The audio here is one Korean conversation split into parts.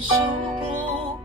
마음속으로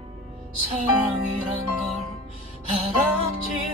사랑이란 걸 알았지.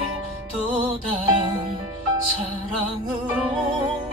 또 다른 사랑으로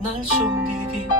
날 숨기기도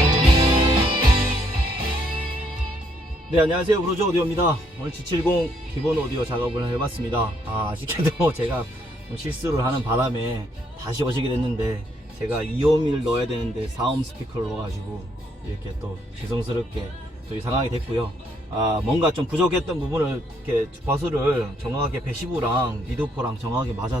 네 안녕하세요 브로즈 오디오입니다 오늘 G70 기본 오디오 작업을 해봤습니다 아, 아쉽게도 제가 좀 실수를 하는 바람에 다시 오시게 됐는데 제가 2옴을 넣어야 되는데 4옴 스피커를 넣어가지고 이렇게 또 죄송스럽게 또 이 상황이 됐고요 아 뭔가 좀 부족했던 부분을 이렇게 주파수를 정확하게 115랑 미드포랑 정확하게 맞아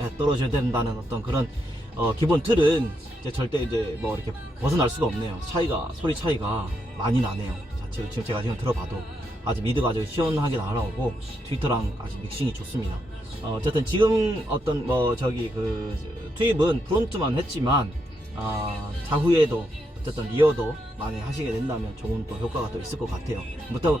떨어져야 된다는 어떤 그런 어, 기본 틀은 이제 절대 이제 뭐 이렇게 벗어날 수가 없네요. 차이가 소리 차이가 많이 나네요. 자, 지금 제가 지금 들어봐도 아주 미드가 아주 시원하게 날아오고 트위터랑 아주 믹싱이 좋습니다. 어, 어쨌든 지금 어떤 뭐 저기 그 투입은 프론트만 했지만 아, 차후에도 어쨌든 리어도 많이 하시게 된다면 좋은 또 효과가 또 있을 것 같아요. 그렇다고,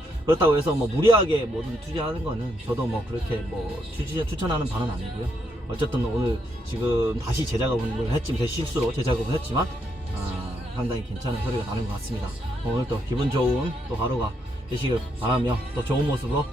그렇다고 해서 뭐 무리하게 뭐든 투자하는 거는 저도 뭐 그렇게 뭐 추, 추천하는 바는 아니고요. 어쨌든 오늘 지금 다시 재작업을 했지만 제 실수로 재작업을 했지만 아, 상당히 괜찮은 소리가 나는 것 같습니다. 오늘 또 기분 좋은 또 하루가 되시길 바라며 또 좋은 모습으로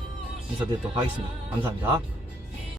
인사드리도록 하겠습니다. 감사합니다.